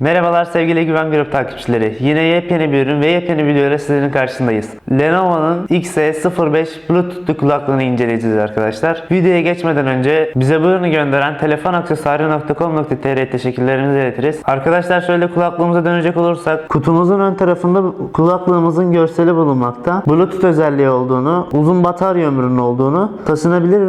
Merhabalar sevgili Güven Grup takipçileri. Yine yepyeni bir ürün ve yepyeni bir videoyla sizlerin karşısındayız. Lenovo'nun XE05 Bluetooth'lu kulaklığını inceleyeceğiz arkadaşlar. Videoya geçmeden önce bize bu ürünü gönderen telefonaksesuarı.com.tr teşekkürlerimizi iletiriz. Arkadaşlar şöyle kulaklığımıza dönecek olursak kutumuzun ön tarafında kulaklığımızın görseli bulunmakta. Bluetooth özelliği olduğunu, uzun batarya ömrünün olduğunu, taşınabilir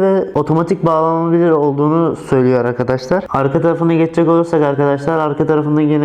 ve otomatik bağlanabilir olduğunu söylüyor arkadaşlar. Arka tarafına geçecek olursak arkadaşlar arka tarafında yine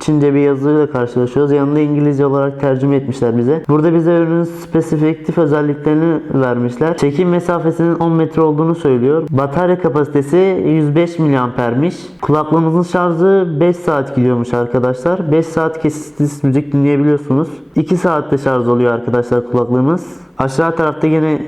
Çince bir yazıyla karşılaşıyoruz. Yanında İngilizce olarak tercüme etmişler bize. Burada bize ürünün spesifik özelliklerini vermişler. Çekim mesafesinin 10 metre olduğunu söylüyor. Batarya kapasitesi 105 miliampermiş. Kulaklığımızın şarjı 5 saat gidiyormuş arkadaşlar. 5 saat kesintisiz müzik dinleyebiliyorsunuz. 2 saatte şarj oluyor arkadaşlar kulaklığımız. Aşağı tarafta yine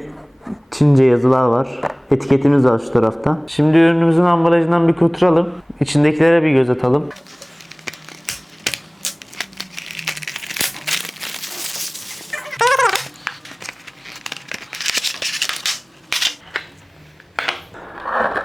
Çince yazılar var. Etiketimiz var şu tarafta. Şimdi ürünümüzün ambalajından bir kurtaralım. İçindekilere bir göz atalım.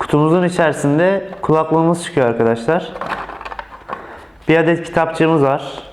Kutumuzun içerisinde kulaklığımız çıkıyor arkadaşlar. Bir adet kitapçığımız var.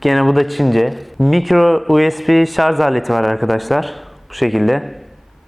Gene bu da Çince. Micro USB şarj aleti var arkadaşlar. Bu şekilde.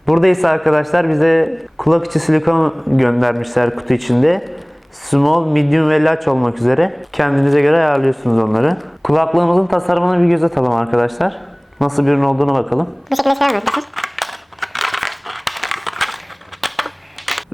Burada ise arkadaşlar bize kulak içi silikon göndermişler kutu içinde. Small, medium ve large olmak üzere. Kendinize göre ayarlıyorsunuz onları. Kulaklığımızın tasarımına bir göz atalım arkadaşlar. Nasıl bir ürün olduğunu bakalım. Bu şekilde.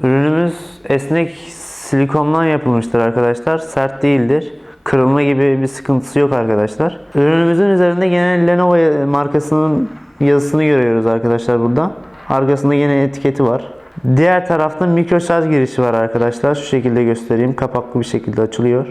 Ürünümüz esnek silikondan yapılmıştır arkadaşlar. Sert değildir. Kırılma gibi bir sıkıntısı yok arkadaşlar. Ürünümüzün üzerinde yine Lenovo markasının yazısını görüyoruz arkadaşlar burada. Arkasında yine etiketi var. Diğer tarafta mikro şarj girişi var arkadaşlar. Şu şekilde göstereyim. Kapaklı bir şekilde açılıyor.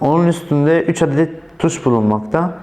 Onun üstünde 3 adet tuş bulunmakta.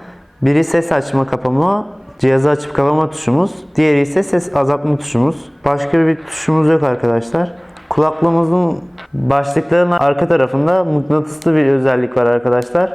Biri ses açma kapama, cihazı açıp kapama tuşumuz. Diğeri ise ses azaltma tuşumuz. Başka bir tuşumuz yok arkadaşlar. Kulaklığımızın başlıklarının arka tarafında mıknatıslı bir özellik var arkadaşlar.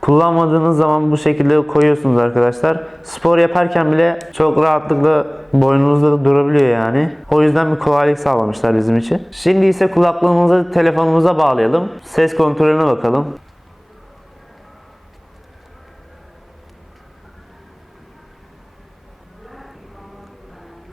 Kullanmadığınız zaman bu şekilde koyuyorsunuz arkadaşlar. Spor yaparken bile çok rahatlıkla boynunuzda durabiliyor yani. O yüzden bir kolaylık sağlamışlar bizim için. Şimdi ise kulaklığımızı telefonumuza bağlayalım. Ses kontrolüne bakalım.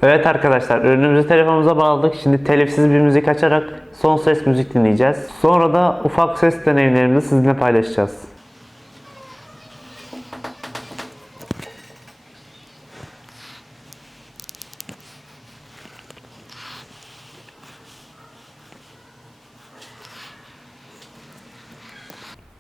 Evet arkadaşlar ürünümüzü telefonumuza bağladık. Şimdi telifsiz bir müzik açarak son ses müzik dinleyeceğiz. Sonra da ufak ses deneyimlerimizi sizinle paylaşacağız.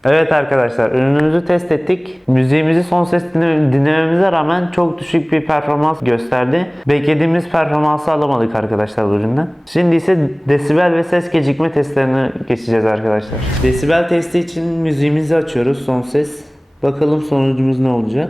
Evet arkadaşlar ürünümüzü test ettik. Müziğimizi son ses dinle- dinlememize rağmen çok düşük bir performans gösterdi. Beklediğimiz performansı alamadık arkadaşlar bu üründen. Şimdi ise desibel ve ses gecikme testlerine geçeceğiz arkadaşlar. Desibel testi için müziğimizi açıyoruz son ses. Bakalım sonucumuz ne olacak.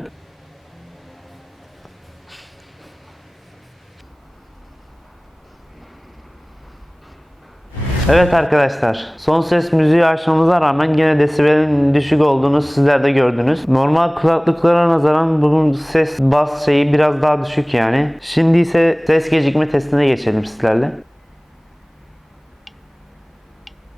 Evet arkadaşlar, son ses müziği açmamıza rağmen yine desibelin düşük olduğunu sizler de gördünüz. Normal kulaklıklara nazaran bunun ses bas şeyi biraz daha düşük yani. Şimdi ise ses gecikme testine geçelim sizlerle.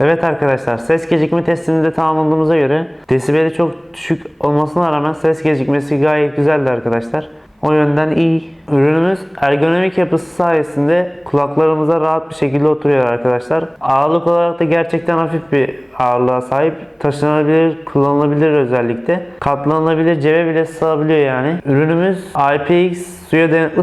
Evet arkadaşlar ses gecikme testini de tamamladığımıza göre desibeli çok düşük olmasına rağmen ses gecikmesi gayet güzeldi arkadaşlar. O yönden iyi. Ürünümüz ergonomik yapısı sayesinde kulaklarımıza rahat bir şekilde oturuyor arkadaşlar. Ağırlık olarak da gerçekten hafif bir ağırlığa sahip. Taşınabilir, kullanılabilir özellikle. Katlanılabilir, cebe bile sığabiliyor yani. Ürünümüz IPX suya dayanıklı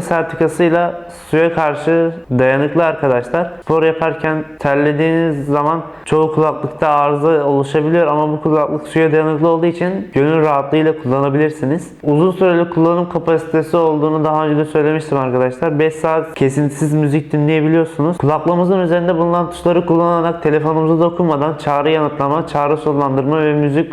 sertifikasıyla suya karşı dayanıklı arkadaşlar. Spor yaparken terlediğiniz zaman çoğu kulaklıkta arıza oluşabiliyor ama bu kulaklık suya dayanıklı olduğu için gönül rahatlığıyla kullanabilirsiniz. Uzun süreli kullanım kapasitesi olduğunu daha önce de söylemiştim arkadaşlar. 5 saat kesintisiz müzik dinleyebiliyorsunuz. Kulaklığımızın üzerinde bulunan tuşları kullanarak telefonumuza dokunmadan çağrı yanıtlama, çağrı sonlandırma ve müzik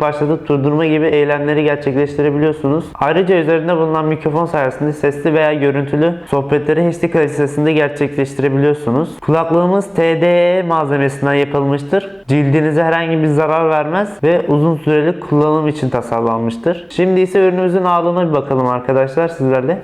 başlatıp durdurma gibi eylemleri gerçekleştirebiliyorsunuz. Ayrıca üzerinde bulunan mikrofon sayesinde sesli veya görüntülü sohbetleri HD kalitesinde gerçekleştirebiliyorsunuz. Kulaklığımız TDE malzemesinden yapılmıştır. Cildinize herhangi bir zarar vermez ve uzun süreli kullanım için tasarlanmıştır. Şimdi ise ürünümüzün ağırlığına bir bakalım arkadaşlar sizlerle.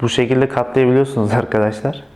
Bu şekilde katlayabiliyorsunuz arkadaşlar.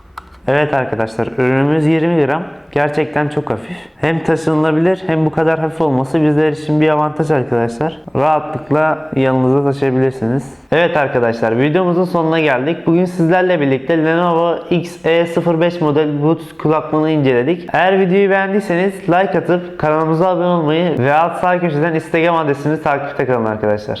Evet arkadaşlar ürünümüz 20 gram. Gerçekten çok hafif. Hem taşınılabilir hem bu kadar hafif olması bizler için bir avantaj arkadaşlar. Rahatlıkla yanınıza taşıyabilirsiniz. Evet arkadaşlar videomuzun sonuna geldik. Bugün sizlerle birlikte Lenovo XE05 model Bluetooth kulaklığını inceledik. Eğer videoyu beğendiyseniz like atıp kanalımıza abone olmayı ve alt sağ köşeden Instagram adresini takipte kalın arkadaşlar.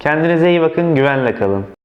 Kendinize iyi bakın, güvenle kalın.